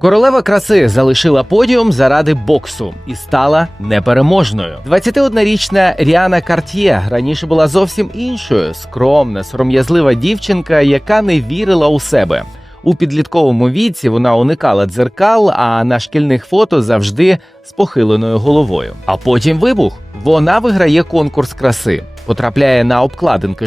Королева краси залишила подіум заради боксу і стала непереможною. 21-річна Ріана Карт'є раніше була зовсім іншою, скромна, сором'язлива дівчинка, яка не вірила у себе. У підлітковому віці вона уникала дзеркал, а на шкільних фото завжди з похиленою головою. А потім вибух. Вона виграє конкурс краси, потрапляє на обкладинки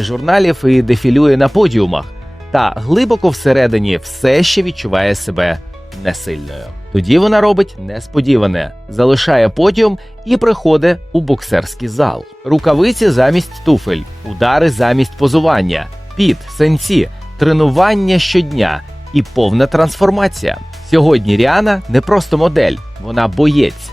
журналів і дефілює на подіумах. Та глибоко всередині все ще відчуває себе несильною. Тоді вона робить несподіване, залишає подіум і приходить у боксерський зал. Рукавиці замість туфель, удари замість позування, піт, сенці, тренування щодня і повна трансформація. Сьогодні Ріана не просто модель, вона боєць,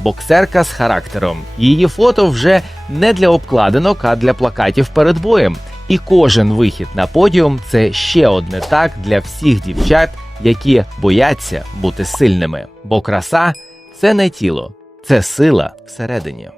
боксерка з характером. Її фото вже не для обкладинок, а для плакатів перед боєм. І кожен вихід на подіум це ще одне так для всіх дівчат, які бояться бути сильними. Бо краса це не тіло, це сила всередині.